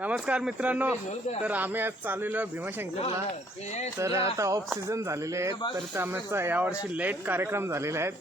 नमस्कार मित्रांनो. तर आम्ही आज चाललेलो आहे भीमाशंकरला. तर आता ऑफ सीझन झालेले आहेत तर त्यामुळे यावर्षी लेट कार्यक्रम झालेले आहेत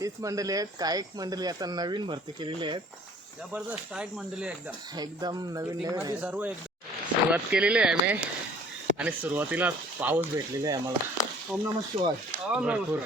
तीच मंडळी आहेत. काही मंडळी आता नवीन भरती केलेली आहेत. जबरदस्त टाईट मंडळी एकदम. एकदम नवीन नवीन. सर्व एकदम. सुरुवात केलेली आहे आम्ही आणि सुरुवातीला पाऊस भेटलेला आहे आम्हाला. ओम नम शिवाय. भरपूर.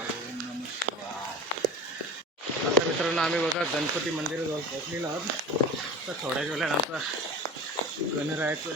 आता मित्रांनो आम्ही बघा गणपती मंदिराजवळ पोहोचलेलो आहोत. तर थोड्या वेळानंतर गणरायाचं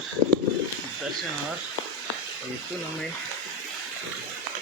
दर्शन इथून आम्ही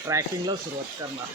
ट्रॅकिंगला सुरुवात करणार.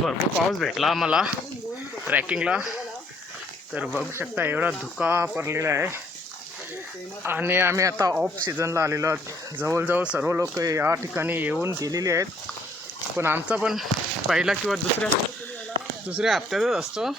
भरपूर पाऊस भेटला आम्हाला ट्रॅकिंगला. तर बघू शकता एवढा धुका पडलेला आहे. आणि आम्ही आता ऑफ सीझनला आलेलो आहोत. जवळजवळ सर्व लोक या ठिकाणी येऊन गेलेले आहेत. पण आमचा पण पहिला किंवा दुसऱ्या दुसऱ्या हप्त्यातच असतो.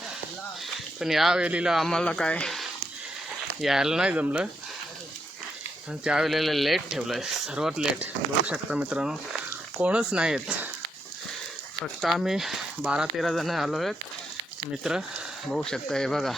पण यावेळेला आम्हाला काय यायला नाही जमलं. आणि त्यावेळेला लेट ठेवलं आहे सर्वात लेट बघू शकता मित्रांनो कोणच नाही आहेत फक्त आम्ही बारा तेरा जण आलो आहेत. मित्र बघू शकता हे बघा.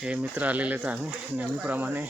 हे मित्र आलेले आहेत आम्ही नेहमीप्रमाणे.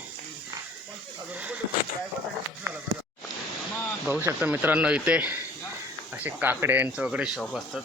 बघू शकता मित्रांनो इथे असे काकड्यांचं वगैरे शॉप असतात.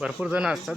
भरपूर जण असतात.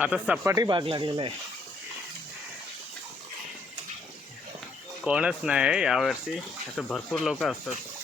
आता सपाटी भाग लागलेला आहे. कोणच नाही यावर्षी. असं भरपूर लोक असतात.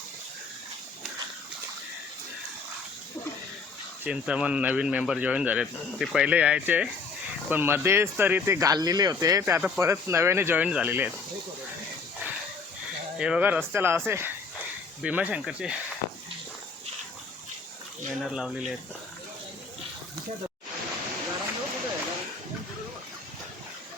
चिंतामण नवीन मेंबर जॉईन झालेत. ते पहिले यायचे पण मध्येच तरी ते घाललेले होते. ते आता परत नव्याने जॉईन झालेले आहेत. हे बघा रस्त्याला असे भीमाशंकरचे बॅनर लावलेले आहेत.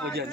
पूजन।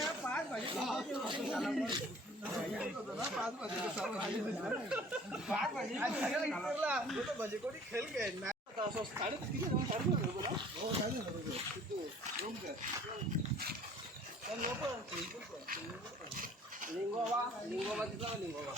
लिंगोबा लिंगोबा तिथला लिंगोबा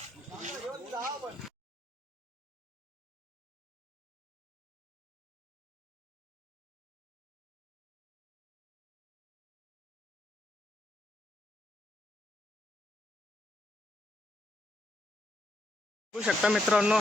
बघू शकता मित्रांनो.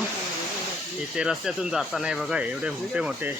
इथे रस्त्यातून जाताना बघा एवढे मोठे मोठे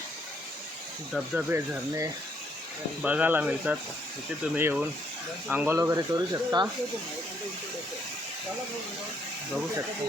धबधबे झरणे बघायला मिळतात. इथे तुम्ही येऊन आंघोळ वगैरे करू शकता. बघू शकता.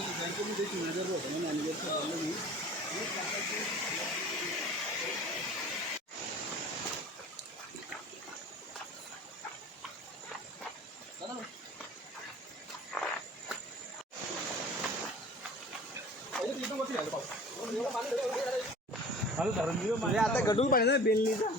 आता गडूळ पाणी ना बेलनीचा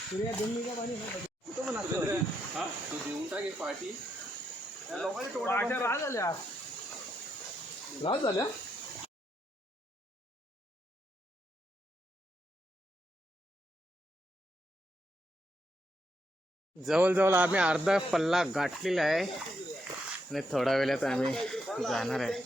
सूर्या बेलनीचा पाणी कुठं पण असतं. पार्ट्या राज झाल्या राज झाल्या जवळजवळ आम्ही अर्धा पल्ला गाठलेला आहे. आणि थोड्या वेळात आम्ही जाणार आहे.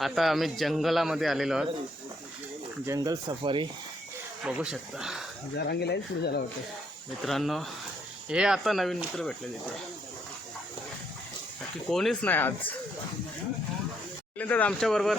आता आम्ही जंगलामध्ये आलेलो आहोत. जंगल सफारी बघू शकता. जरांगेला सुरू झाला वाटतं मित्रांनो हे आता नवीन मित्र भेटले तिथे बाकी कोणीच नाही आज. पहिल्यांदाच आमच्याबरोबर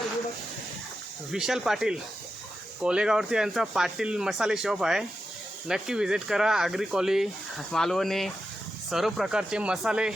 विशाल पाटील कोलेगावरती यांचा पाटील मसाले शॉप आहे. नक्की विजिट करा. आगरी कॉली मालवणी सर्व प्रकारचे मसाले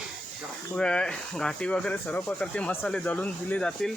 घाटी वगैरे सर्व प्रकारचे मसाले दळून दिले जातील.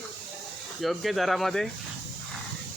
योग्य दरामध्ये.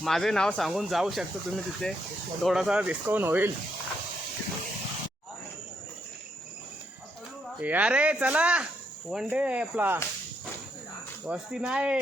माझे नाव सांगून जाऊ शकता तुम्ही तिथे. थोडासा डिस्काउंट होईल. या रे चला. वन डे आपला. वस्ती नाही.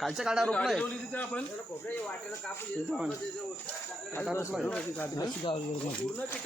खालच्या काढा रोपलाय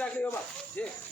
काटा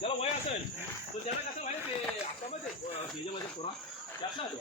त्याला वय असेल तो त्याला कसं वय ते हातामध्ये भेजेमध्ये थोडा त्यातला तो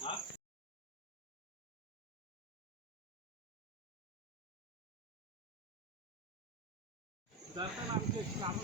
हा जाताना आमचे काम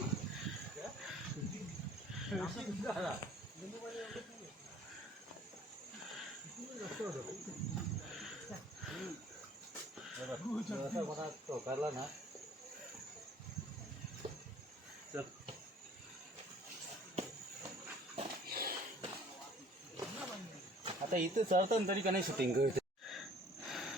आता इथं चढताना तरी का नाही शूटिंग करते?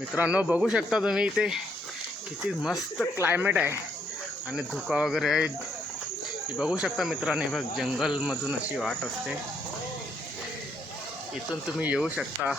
मित्रांनो बघू शकता तुम्ही इथे किती मस्त क्लायमेट आहे आणि धुका वगैरे आहे. बघू शकता मित्रांनो बघ जंगलमधून अशी वाट असते. इथून तुम्ही येऊ शकता.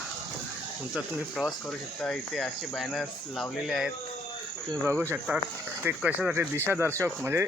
तुमचा तुम्ही प्रवास करू शकता. इथे असे बॅनर्स लावलेले आहेत. तुम्ही बघू शकता ते कशासाठी दिशादर्शक म्हणजे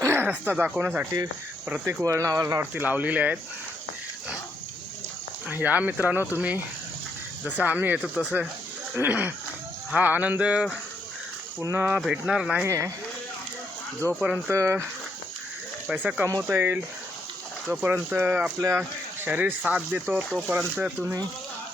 रस्ता दाखवण्यासाठी प्रत्येक वळणावरणावरती लावलेले आहेत. या मित्रांनो तुम्ही जसं आम्ही येतो तसं हा आनंद पुन्हा भेटणार नाही आहे. जोपर्यंत पैसा कमवता येईल जोपर्यंत आपल्या शरीर साथ देतो तोपर्यंत तुम्ही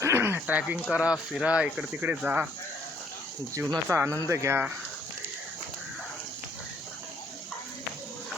ट्रॅकिंग करा फिरा इकडे तिकडे जा. जीवनाचा आनंद घ्या.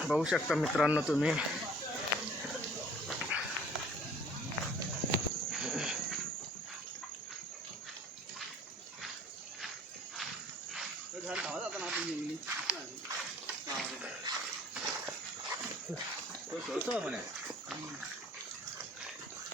बघू शकता मित्रांनो तुम्ही.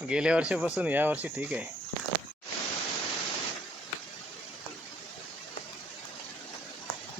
गेल्या वर्षीपासून या वर्षी ठीक आहे.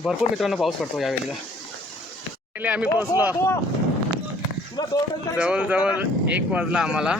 भरपूर मित्रांनो पाऊस पडतो यावेळेला पहिले आम्ही पोहोचलो. तुला दोन जवळजवळ एक वाजला आम्हाला.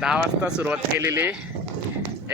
दहा वाजता सुरुवात केलेली.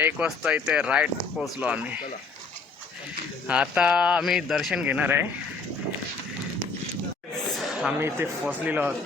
एक वाजता इथे राईट पोहोचलो आम्ही. आता आम्ही दर्शन घेणार आहे. आम्ही इथे पोचलेलो आहोत.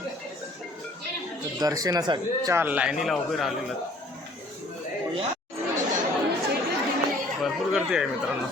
दर्शनासाठीच्या लाईनीला उभे राहिलेलो. भरपूर गर्दी आहे मित्रांनो.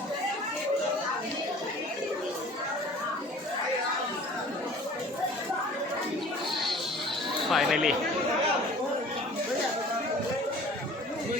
फायनली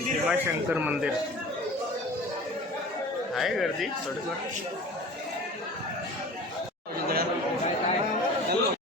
भीमाशंकर मंदिर. आहे गर्दी थोडीफार